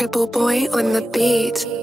Triple boy on the beat.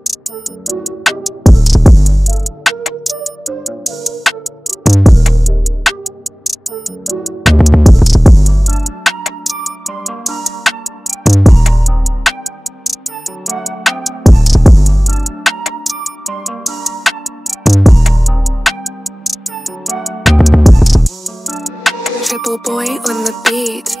Triple boy on the beat.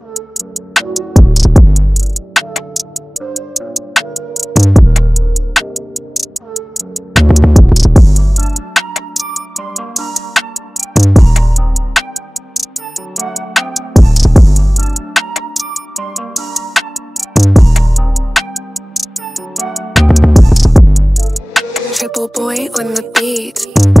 Triple boy on the beat.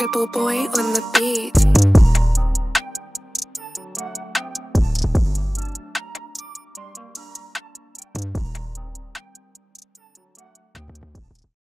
Triple boy on the beat.